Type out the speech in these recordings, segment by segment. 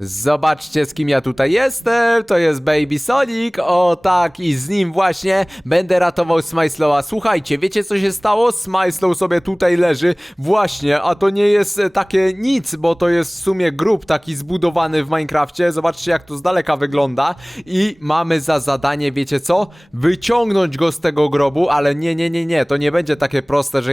Zobaczcie z kim ja tutaj jestem, to jest Baby Sonic, o tak i z nim właśnie będę ratował Smyslowa. Słuchajcie, wiecie co się stało? Smyslow sobie tutaj leży, właśnie, a to nie jest e, takie nic, bo to jest w sumie grób taki zbudowany w Minecrafcie, zobaczcie jak to z daleka wygląda. I mamy za zadanie, wiecie co? Wyciągnąć go z tego grobu, ale nie, nie, nie, nie, to nie będzie takie proste, że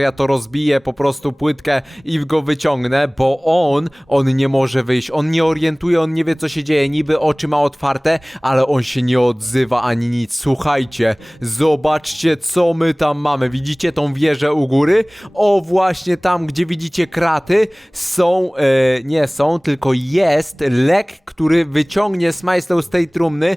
ja to rozbiję po prostu płytkę i go wyciągnę, bo on, on nie może wyjść, on nie orientuje, on nie wie co się dzieje, niby oczy ma otwarte, ale on się nie odzywa ani nic. Słuchajcie, zobaczcie co my tam mamy, widzicie tą wieżę u góry? O właśnie tam, gdzie widzicie kraty, są, e, nie są, tylko jest lek, który wyciągnie Smajslow z tej trumny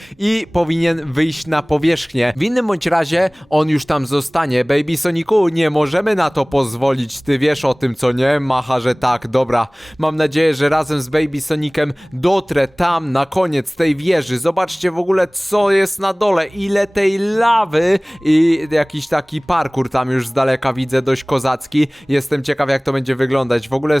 i powinien wyjść na powierzchnię. W innym bądź razie on już tam zostanie. Baby Sonicu, nie możemy na to pozwolić. Ty wiesz o tym, co nie? Macha, że tak, dobra. Mam nadzieję, że razem z Baby Sonicem dotrę tam na koniec tej wieży. Zobaczcie w ogóle, co jest na dole. Ile tej lawy i jakiś taki parkour tam już z daleka widzę, dość kozacki. Jestem ciekaw, jak to będzie wyglądać. W ogóle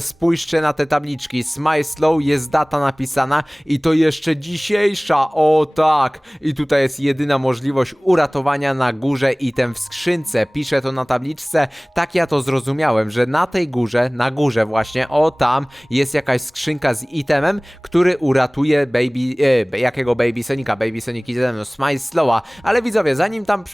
spójrzcie na te tabliczki. Smile Slow jest data napisana i to jeszcze dzisiejsza. O tak. I tutaj jest jedyna możliwość uratowania na górze item w skrzynce. Piszę to na tabliczce. Tak ja to zrozumiałem, że na tej górze, na górze właśnie, o tam jest jakaś skrzynka z itemem, który uratuje baby, e, jakiego baby Sonika, baby Sonic idzie ze mną, Smile Slowa. Ale widzowie, zanim tam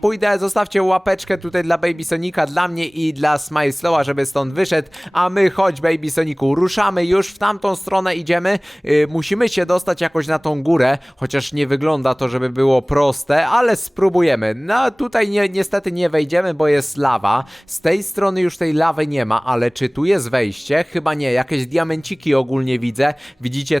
pójdę, zostawcie łapeczkę tutaj dla baby Sonika, dla mnie i dla Smile Slowa, żeby stąd wyszedł, a my chodź baby Soniku, ruszamy już w tamtą stronę idziemy, y, musimy się dostać jakoś na tą górę, chociaż nie wygląda to, żeby było proste, ale spróbujemy. No tutaj nie, niestety nie wejdziemy, bo jest lawa, z tej strony już tej lawy nie ma, ale czy tu jest wejście? Chyba nie, jakieś diamenciki ogólnie widzę, widzicie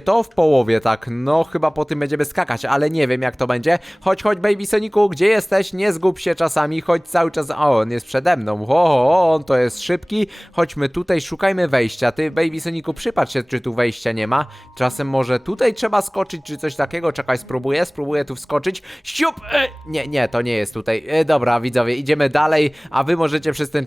to? W połowie tak, no chyba po tym będziemy skakać, ale nie wiem jak to będzie. Chodź, chodź baby Soniku, gdzie jesteś? Nie zgub się czasami, chodź cały czas, o on jest przede mną, o, on to jest szybki, chodźmy tutaj, szukajmy wejścia, ty baby Soniku przypatrz się, czy tu wejścia nie ma, czasem może tutaj trzeba skoczyć, czy coś takiego, czekaj, spróbuję, spróbuję tu wskoczyć, siup, e, nie, nie, to nie jest tutaj, e, dobra widzowie, idziemy dalej, a wy możecie przez ten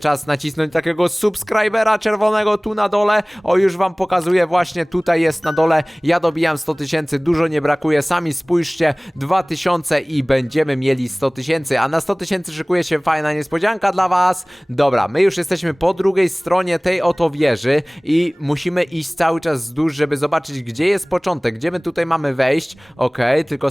czas nacisnąć takiego subskrybera czerwonego tu na dole, o już wam pokazuję, właśnie tutaj jest na dole, ja dobijam 100 tysięcy, dużo nie brakuje, sami spójrzcie, 2000 i będziemy mieli 100 tysięcy, a na 100 tysięcy szykuje się fajna niespodzianka dla was, dobra, my już jesteśmy po drugiej stronie tej oto wieży i musimy iść cały czas wzdłuż, żeby zobaczyć, gdzie jest początek, gdzie my tutaj mamy wejść, okej, tylko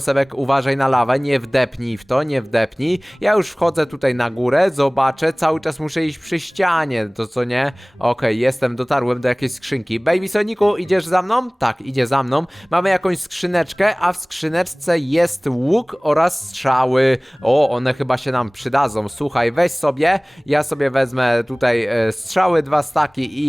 Sebek uważaj na lawę, nie wdepnij w to, nie wdepnij, ja już wchodzę tutaj na górę, zobaczę, cały czas muszę iść przy ścianie, to co nie? Okej, jestem, dotarłem do jakiejś skrzynki, Baby Soniku, idziesz za mną? Tak, idzie za mną, mamy jakąś skrzyneczkę, a w skrzyneczce jest łuk oraz strzały, o, one chyba się nam przydadzą, słuchaj, weź sobie, ja sobie wezmę tutaj e, strzały, dwa staki i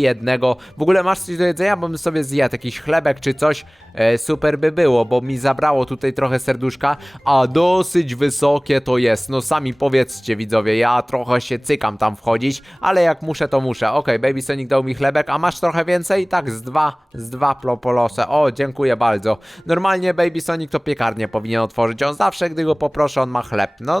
jednego, w ogóle masz coś do jedzenia, bo bym sobie zjadł jakiś chlebek czy coś, e, super by było, bo mi zabrało tutaj trochę serduszka, a dosyć wysokie to jest, no sami powiedzcie widzowie, ja trochę się cykam tam wchodzić, ale jak muszę to muszę, okej, Baby Sonic dał mi chlebek, a masz trochę więcej? Tak, z dwa, z dwa plopolose, o, dziękuję bardzo, normalnie Baby Sonic to piekarnię powinien otworzyć, on zawsze, gdy go poproszę, on ma chleb, no,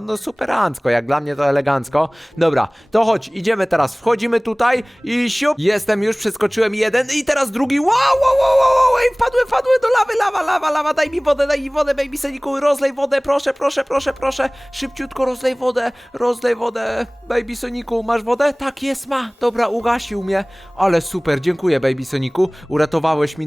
no superancko, jak dla mnie to elegancko, dobra, to chodź, idziemy teraz, wchodzimy tutaj i siup, jestem już, przeskoczyłem jeden i teraz drugi, wow, wow, wow, wow, wow, ej, wpadłem, wpadłem do lawy, lawa, lawa, lawa, daj mi wodę, daj mi wodę, Baby Sonicu, rozlej wodę, proszę, proszę, proszę, proszę, szybciutko rozlej wodę, rozlej wodę, Baby Sonicu, masz wodę? Tak, jest, ma, dobra, ugasił mnie, ale super, dziękuję, Baby Sonicu, uratowałeś mi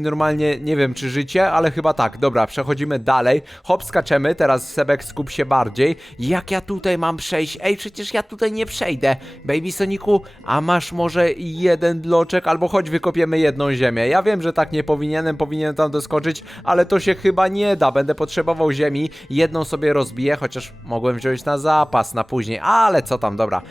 normalnie, nie wiem, czy życie, ale chyba tak, dobra, przechodzimy dalej, hop, skaczemy, teraz Sebek skup się bardziej, jak ja tutaj mam przejść, ej, przecież ja tutaj nie przejdę, Baby Sonicu, a masz może jeden bloczek, albo chodź wykopiemy jedną ziemię, ja wiem, że tak nie powinienem, powinienem tam doskoczyć, ale to się chyba nie da, będę potrzebował ziemi, jedną sobie rozbiję, chociaż mogłem wziąć na zapas, na później, ale co tam, dobra,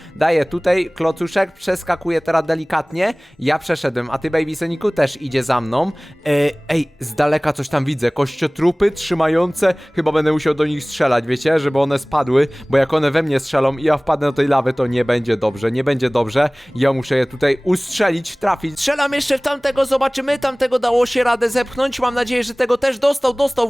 daję tutaj. Klocuszek, przeskakuję teraz delikatnie, ja przeszedłem, a ty Baby Sonicu też idzie za mną, e, ej, z daleka coś tam widzę, kościotrupy trzymające, chyba będę musiał do nich strzelać, wiecie, żeby one spadły, bo jak one we mnie strzelą i ja wpadnę do tej lawy, to nie będzie dobrze, nie będzie dobrze, ja muszę je tutaj ustrzelić, trafić, strzelam jeszcze w tamtego, zobaczymy, tamtego dało się radę zepchnąć, mam nadzieję, że że tego też dostał, dostał.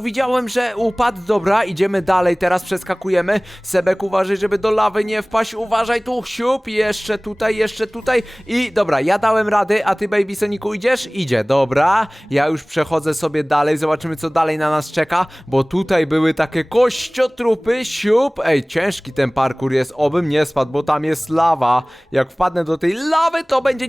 Widziałem, że upadł. Dobra, idziemy dalej, teraz przeskakujemy. Sebek, uważaj, żeby do lawy nie wpaść. Uważaj tu, siup, jeszcze tutaj, jeszcze tutaj. I dobra, ja dałem rady, a ty, Baby Sonicu, idziesz? Idzie, dobra. Ja już przechodzę sobie dalej, zobaczymy, co dalej na nas czeka, bo tutaj były takie kościotrupy, siup. Ej, ciężki ten parkour jest, obym nie spadł, bo tam jest lawa. Jak wpadnę do tej lawy, to będzie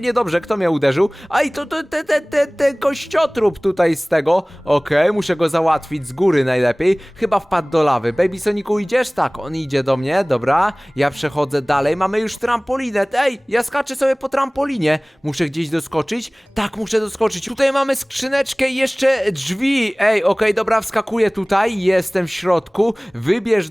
niedobrze. Kto mnie uderzył? Ej, to, to ten, ten, ten, ten kościotrup tutaj z tego. Okej, muszę go załatwić z góry najlepiej. Chyba wpadł do lawy. Baby Sonicu, idziesz? Tak, on idzie do mnie, dobra. Ja przechodzę dalej, mamy już trampolinę. Ej, ja skaczę sobie po trampolinie. Muszę gdzieś doskoczyć? Tak, muszę doskoczyć. Tutaj mamy skrzyneczkę i jeszcze drzwi. Ej, okej, dobra, wskakuję tutaj. Jestem w środku. Wybierz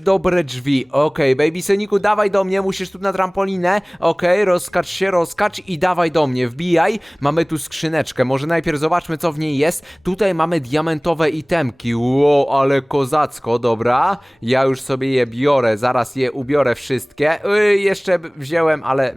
dobre drzwi. Okej, Baby Sonicu, dawaj do mnie. Musisz tu na trampolinę. Okej, rozskacz się, rozskacz i dawaj do mnie. Wbijaj. Mamy tu skrzyneczkę. Może najpierw zobaczmy, co w niej jest. Tutaj mamy diamentowe itemki. Wow, ale kozacko, dobra. Ja już sobie je biorę. Zaraz je ubiorę wszystkie. Yy, jeszcze wziąłem, ale...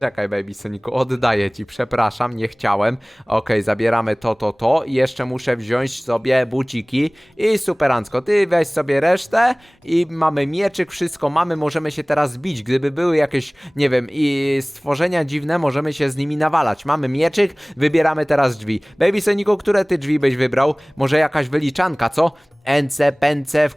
Czekaj, Baby Sonicu, oddaję ci, przepraszam, nie chciałem. Okej, zabieramy to, to, to. I jeszcze muszę wziąć sobie buciki. I superancko, ty weź sobie resztę. I mamy mieczyk, wszystko mamy, możemy się teraz bić. Gdyby były jakieś, nie wiem, i stworzenia dziwne, możemy się z nimi nawalać. Mamy mieczyk, wybieramy teraz drzwi. Baby Sonicu, które ty drzwi byś wybrał? Może jakaś wyliczanka, co? Ence, pęce, w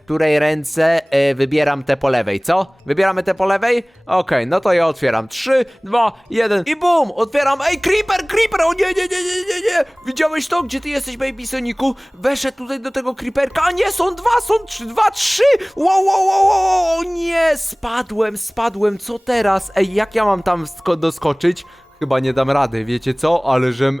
której ręce e, wybieram te po lewej, co? Wybieramy te po lewej? Okej, no to ja otwieram. 3, 2, 1 i bum! Otwieram. Ej, creeper, creeper! O nie, nie, nie, nie, nie, nie! Widziałeś to? Gdzie ty jesteś, Baby Sonicu? Weszedł tutaj do tego creeperka. A nie, są dwa, są trzy, dwa, trzy! Wow, wow, wow, wow! O nie! Spadłem, spadłem, co teraz? Ej, jak ja mam tam sko- doskoczyć? Chyba nie dam rady, wiecie co? Ale żem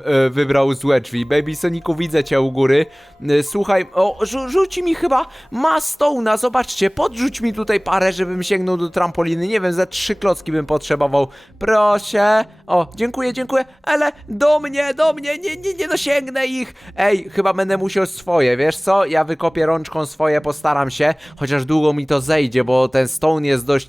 e, wybrał złe drzwi. Baby Sonicu, widzę cię u góry. E, słuchaj, o, rzu rzuci mi chyba Mastone'a, zobaczcie, podrzuć mi tutaj parę, żebym sięgnął do trampoliny. Nie wiem, za trzy klocki bym potrzebował. Proszę. O, dziękuję, dziękuję, ale do mnie, do mnie, nie, nie, nie dosięgnę ich. Ej, chyba będę musiał swoje, wiesz co? Ja wykopię rączką swoje, postaram się, chociaż długo mi to zejdzie, bo ten stone jest dość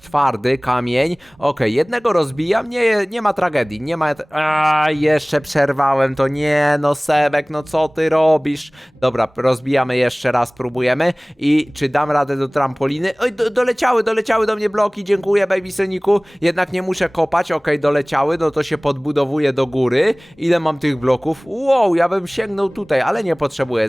twardy, kamień. Okej, jednego rozbijam, nie, nie ma tragedii, nie ma... A, jeszcze przerwałem to, nie, no Sebek, no co ty robisz? Dobra, rozbijamy jeszcze raz, próbujemy i czy dam radę do trampoliny? Oj, do, doleciały, doleciały do mnie bloki, dziękuję Baby Sonicu, jednak nie muszę kopać, okej, doleciały, no to się podbudowuje do góry. Ile mam tych bloków? Wow, ja bym sięgnął tutaj, ale nie potrzebuję,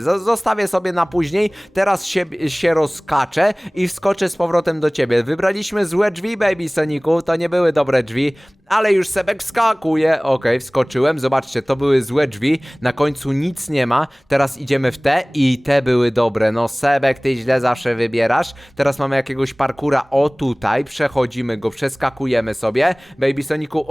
zostawię sobie na później, teraz się, się rozkaczę i wskoczę z powrotem do ciebie. Wybraliśmy złe drzwi, Baby Sonicu, to nie były dobre drzwi, ale już Sebek skakuje, okej, wskoczyłem, zobaczcie, to były złe drzwi, na końcu nic nie ma, teraz idziemy w te i te były dobre, no Sebek, ty źle zawsze wybierasz, teraz mamy jakiegoś parkura, o tutaj, przechodzimy go, przeskakujemy sobie, Baby Sonicu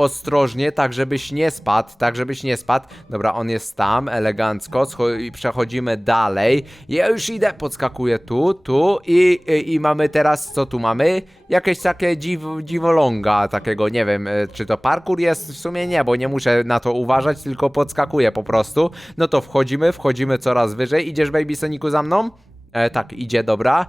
ostrożnie, tak żebyś nie spadł, tak żebyś nie spadł, dobra, on jest tam, elegancko, i przechodzimy dalej, ja już idę, podskakuję tu, tu i, i, i mamy teraz, co tu mamy? Jakieś takie dziw, dziwoląga takiego, nie wiem, e, czy to parkour jest, w sumie nie, bo nie muszę na to uważać, tylko podskakuję po prostu. No to wchodzimy, wchodzimy coraz wyżej. Idziesz, Baby Sonicu, za mną? E, tak, idzie, dobra.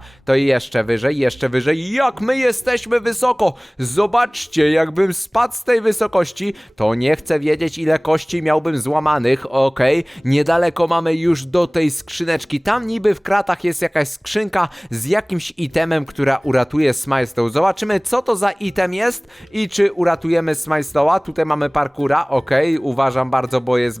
To jeszcze wyżej, jeszcze wyżej. Jak my jesteśmy wysoko! Zobaczcie, jakbym spadł z tej wysokości, to nie chcę wiedzieć, ile kości miałbym złamanych. Okej, niedaleko mamy już do tej skrzyneczki. Tam niby w kratach jest jakaś skrzynka z jakimś itemem, która uratuje Smilestone. Zobaczymy, co to za item jest i czy uratujemy Smilestone'a. Tutaj mamy parkura, okej, uważam bardzo, bo jest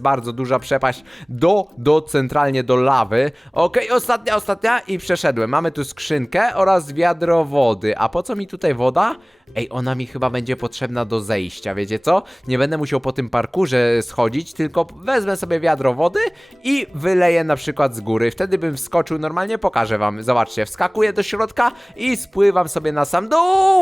bardzo duża przepaść do, do centralnie do lawy. Okej, ostatnia, ostatnia i przeszedłem. Mamy tu skrzynkę oraz wiadro wody. A po co mi tutaj woda? Ej, ona mi chyba będzie potrzebna do zejścia, wiecie co? Nie będę musiał po tym parkurze schodzić, tylko wezmę sobie wiadro wody i wyleję na przykład z góry. Wtedy bym wskoczył normalnie, pokażę wam. Zobaczcie, wskakuję do środka i spływam sobie na sam dół.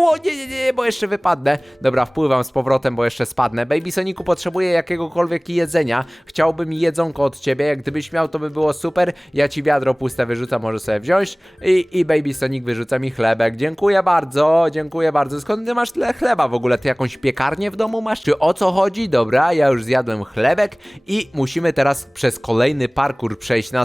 O, nie, nie, nie, bo jeszcze wypadnę. Dobra, wpływam z powrotem, bo jeszcze spadnę. Baby Sonicu potrzebuje jakiegokolwiek jedzenia. Chciałbym jedzonko od ciebie. Jak gdybyś miał, to by było super. Ja ci wiadro puste wyrzucam, może sobie wziąć i, i Baby Sonic wyrzuca mi chlebek. Dziękuję bardzo, dziękuję bardzo. Skąd ty masz tyle chleba w ogóle? Ty jakąś piekarnię w domu masz? Czy o co chodzi? Dobra, ja już zjadłem chlebek i musimy teraz przez kolejny parkour przejść na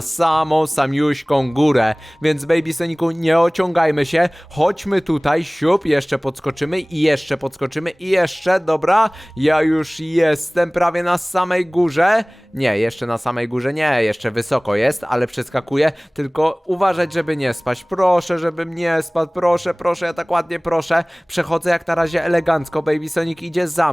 samą samiuśką górę. Więc Baby Sonicu, nie ociągajmy się. Chodźmy tutaj, siup, jeszcze podskoczymy i jeszcze podskoczymy i jeszcze, dobra. Ja już jestem prawie na samej górze. Nie, jeszcze na samej górze nie, jeszcze wysoko jest, ale przeskakuję. Tylko uważać, żeby nie spać. Proszę, żebym nie spadł, proszę, proszę, ja tak ładnie proszę. Przechodzę jak na razie elegancko, Baby Sonic idzie za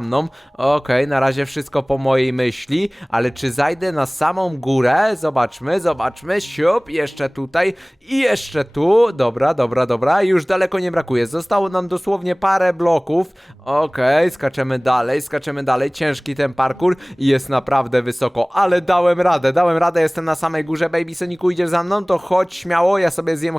mną. Okej, na razie wszystko po mojej myśli, ale czy zajdę na samą górę? Zobaczmy, zobaczmy, siup, jeszcze tutaj i jeszcze tu. Dobra, dobra, dobra, już daleko nie brakuje. Zostało nam dosłownie parę bloków. Okej, skaczemy dalej, skaczemy dalej. Ciężki ten parkour i jest naprawdę wysoko, ale dałem radę, dałem radę, jestem na samej górze. Baby Sonicu idziesz za mną, to chodź śmiało, ja sobie zjem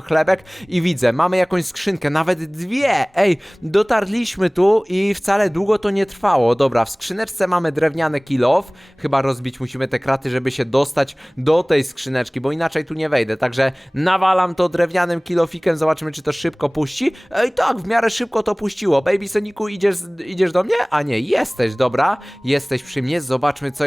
chlebek i widzę, mamy jakąś skrzynkę, nawet dwie. Ej, dotarliśmy tu i wcale długo to nie trwało. Dobra, w skrzyneczce mamy drewniany kilof. Chyba rozbić musimy te kraty, żeby się dostać do tej skrzyneczki, bo inaczej tu nie wejdę. Także nawalam to drewnianym kilofikiem, zobaczymy, czy to szybko puści. Ej, tak, w miarę szybko to puściło. Baby Sonicu, idziesz, idziesz do mnie? A nie, jesteś, dobra. Jesteś przy mnie, zobaczmy, co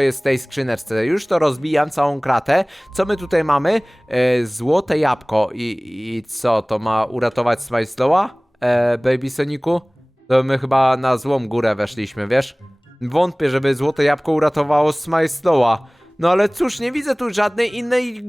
jest w tej skrzyneczce. Już to rozbijam, całą kratę. Co my tutaj mamy? E, złote jabłko. I, I co, to ma uratować Smajslowa? E, Baby Sonicu? To my chyba na złą górę weszliśmy, wiesz? Wątpię, żeby złote jabłko uratowało Smajslowa. No ale cóż, nie widzę tu żadnej innej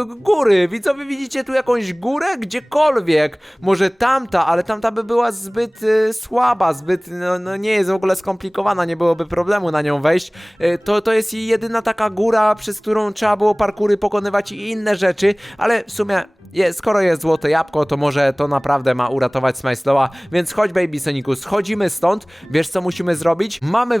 góry. Widzowie, widzicie tu jakąś górę? Gdziekolwiek. Może tamta, ale tamta by była zbyt y, słaba, zbyt, no, no nie jest w ogóle skomplikowana, nie byłoby problemu na nią wejść. Y, to, to jest jedyna taka góra, przez którą trzeba było parkury pokonywać i inne rzeczy, ale w sumie je, skoro jest złote jabłko, to może to naprawdę ma uratować Smajslowa, więc chodź Baby Sonicu, schodzimy stąd, wiesz co musimy zrobić? Mamy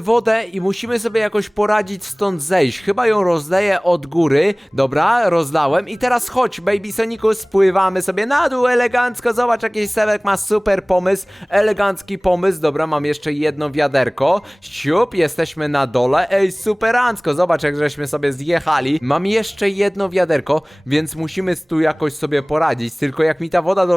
wodę i musimy sobie jakoś poradzić stąd zejść, chyba ją rozleję od góry, dobra, rozlałem i teraz chodź Baby Sonicu, spływamy sobie na dół elegancko, zobacz jakiś Sebek ma super pomysł, elegancki pomysł, dobra, mam jeszcze jedno wiaderko, siup, jesteśmy na dole, ej, superancko, zobacz jak żeśmy sobie zjechali, mam jeszcze jedno wiaderko, więc musimy tu jakoś sobie poradzić, tylko jak mi ta woda do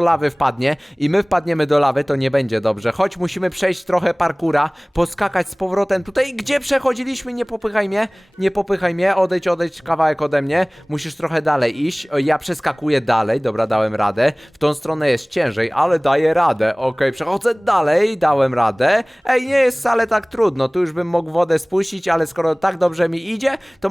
lawy wpadnie i my wpadniemy do lawy, to nie będzie dobrze, choć musimy przejść trochę parkura, poskakać z powrotem tutaj, gdzie przechodziliśmy, nie popychaj mnie, nie popychaj mnie, odejdź, odejdź kawałek ode mnie, musisz trochę dalej iść, ja przeskakuję dalej, dobra, dałem radę, w tą stronę jest ciężej, ale daję radę, okej, przechodzę dalej, dałem radę, ej, nie jest wcale tak trudno, tu już bym mógł wodę spuścić, ale skoro tak dobrze mi idzie, to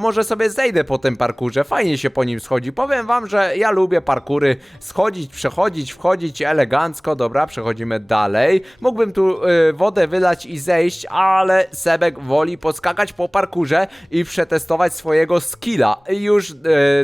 może sobie zejdę po tym parkurze, fajnie się po nim schodzi, powiem wam, że ja lubię parkury, schodzić, przechodzić, wchodzić elegancko, dobra, przechodzimy dalej, mógłbym tu y, wodę wylać i zejść, ale Sebek woli podskakać po parkurze i przetestować swojego skilla, już y,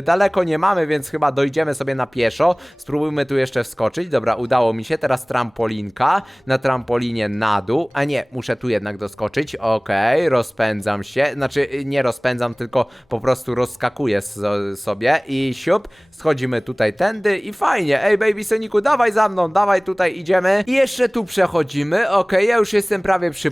daleko nie mamy, więc chyba dojdziemy sobie na pieszo, spróbujmy tu jeszcze wskoczyć, dobra, udało mi się, teraz trampolinka, na trampolinie na dół, a nie, muszę tu jednak doskoczyć, okej, rozpędzam się, znaczy nie rozpędzam, tylko po prostu rozskakuję so, sobie. I siup, schodzimy tutaj tędy. I fajnie, ej Baby Sonicu, dawaj za mną, dawaj tutaj idziemy. I jeszcze tu przechodzimy, okej, ja już jestem prawie przy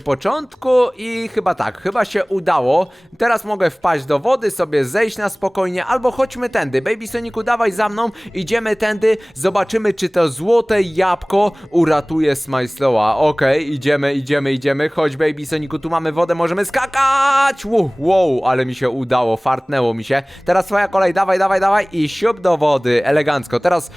początku. I chyba tak, chyba się udało, teraz mogę wpaść do wody, sobie zejść na spokojnie, albo chodźmy tędy, Baby Sonicu, dawaj za mną, idziemy tędy, zobaczymy czy to złote jabłko uratuje Smajslowa, okej, idziemy, idziemy, idziemy, chodź Baby Sonicu, tu mamy wodę, możemy skakać, wow, wow, ale mi się udało, fartnęło mi się, teraz twoja kolej, dawaj, dawaj, dawaj i siup do wody, elegancko, teraz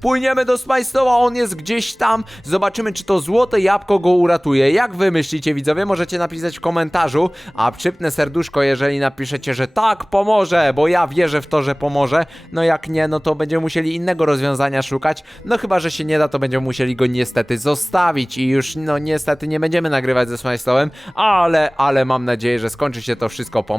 płyniemy do Smajslowa, on jest gdzieś tam, zobaczymy czy to złote jabłko go uratuje, jak wy myślicie widzowie, możecie napisać w komentarzu, a przypnę serduszko, jeżeli napiszecie, że tak, pomoże, bo ja wierzę w to, że pomoże, no jak nie, no to będziemy musieli innego rozwiązania szukać, no chyba, że się nie da, to będziemy musieli go niestety zostawić i już, no niestety nie będziemy nagrywać ze Smajslowem, ale, ale mam nadzieję, że skończy się to wszystko po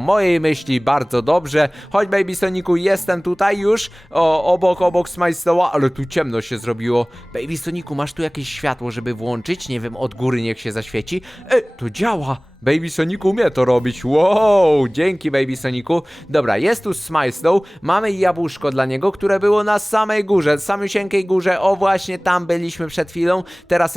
mojej myśli, bardzo dobrze, chodź Baby Sonicu, jestem tutaj już, o, obok, obok Smajslowa, ale tu ciemno się zrobiło, Baby Sonicu, masz tu jakieś światło, żeby włączyć, nie wiem, od góry niech się zaświeci, e, to działa, Baby Sonic umie to robić. Wow, dzięki Baby Sonicu. Dobra, Dobra, jest tu Smileslow, mamy jabłuszko dla niego, które było na samej górze, samiusieńkiej górze, o właśnie tam byliśmy przed chwilą, teraz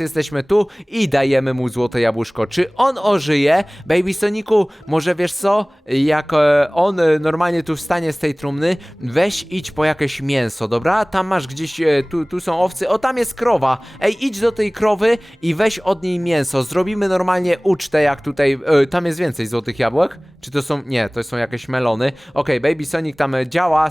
jesteśmy tu i dajemy mu złote jabłuszko. Czy on ożyje? Baby Soniku, może wiesz co? Jak e, on e, normalnie tu wstanie z tej trumny, weź idź po jakieś mięso, dobra? Tam masz gdzieś, e, tu, tu są owcy, o tam jest krowa. Ej, idź do tej krowy i weź od niej mięso. Zrobimy normalnie ucztę, jak tutaj, tam jest więcej złotych jabłek? Czy to są, nie, to są jakieś melony. Baby Sonic tam działa,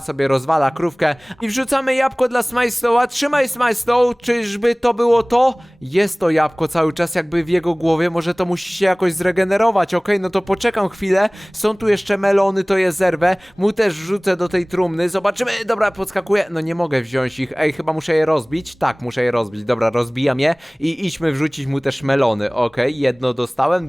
sobie rozwala krówkę i wrzucamy jabłko dla Smileslowa. Trzymaj Smileslow, czyżby to było to? Jest to jabłko cały czas jakby w jego głowie, może to musi się jakoś zregenerować. Okej, no to poczekam chwilę. Są tu jeszcze melony, to je zerwę. Mu też wrzucę do tej trumny. Zobaczymy. Dobra, podskakuję. No nie mogę wziąć ich. Ej, chyba muszę je rozbić. Tak, muszę je rozbić. Dobra, rozbijam je i idźmy wrzucić mu też melony. Okej, jedno dostałem,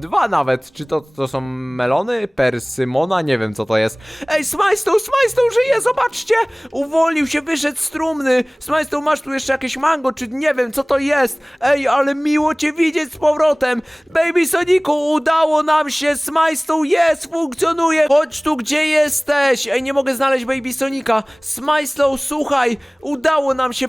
dwa nawet. Czy to, to są melony? Persymona? Nie wiem co to jest. Ej, Smajstow, Smajstow żyje, zobaczcie! Uwolnił się, wyszedł z trumny. Smajstow, masz tu jeszcze jakieś mango, czy nie wiem co to jest. Ej, ale miło cię widzieć z powrotem. Baby Soniku, udało nam się. Smajstow jest, funkcjonuje. Chodź tu, gdzie jesteś. Ej, nie mogę znaleźć Baby Sonika. Smajstow, słuchaj, udało nam się.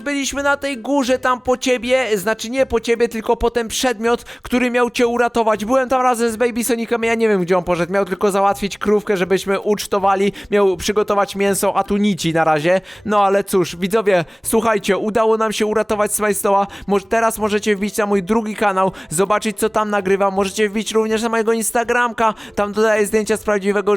Byliśmy na tej górze tam po ciebie. Znaczy nie po ciebie, tylko po ten przedmiot, który miał cię uratować. Byłem tam razem z Baby Sonicem, ja nie wiem gdzie on poszedł. Miał tylko załatwić krówkę, żebyśmy ucztowali. Miał przygotować mięso, a tu nici na razie. No ale cóż, widzowie, słuchajcie, udało nam się uratować Smajstoła. Może teraz możecie wbić na mój drugi kanał, zobaczyć co tam nagrywam. Możecie wbić również na mojego Instagramka. Tam dodaję zdjęcia z prawdziwego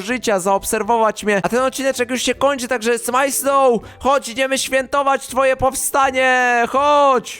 życia, zaobserwować mnie. A ten odcineczek już się kończy, także Smajstow, chodź, idziemy świętować twoje powstanie. Chodź!